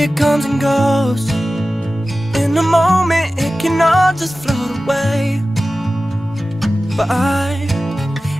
It comes and goes. In a moment it can all just float away. But I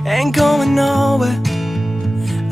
ain't going nowhere.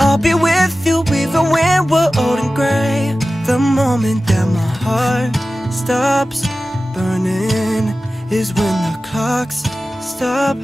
I'll be with you even when we're old and gray. The moment that my heart stops burning Is when the clocks stop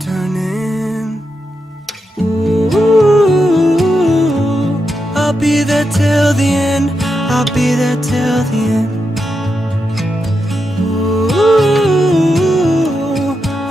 turning. Ooh, I'll be there till the end. I'll be there till the end. Ooh,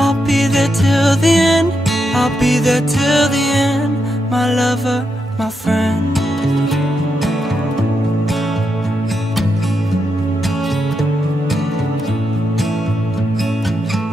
I'll be there till the end. I'll be there till the end My lover, my friend.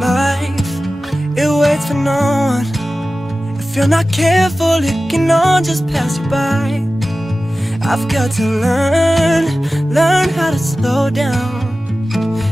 Life, it waits for no one If you're not careful, it can all just pass you by I've got to learn, learn how to slow down.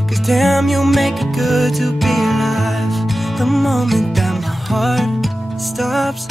Cause damn, you make it good to be alive. The moment that my heart stops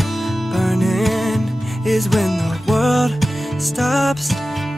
burning Is when the world stops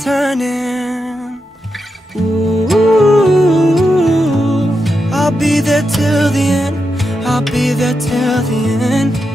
turning. Ooh, I'll be there till the end. I'll be there till the end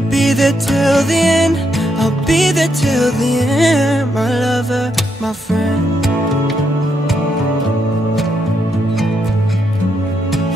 I'll be there till the end I'll be there till the end My lover, my friend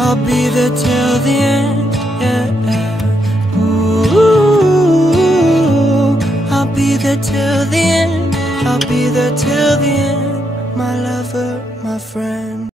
I'll be there till the end, yeah. Ooh, I'll be there till the end. I'll be there till the end. My lover, my friend.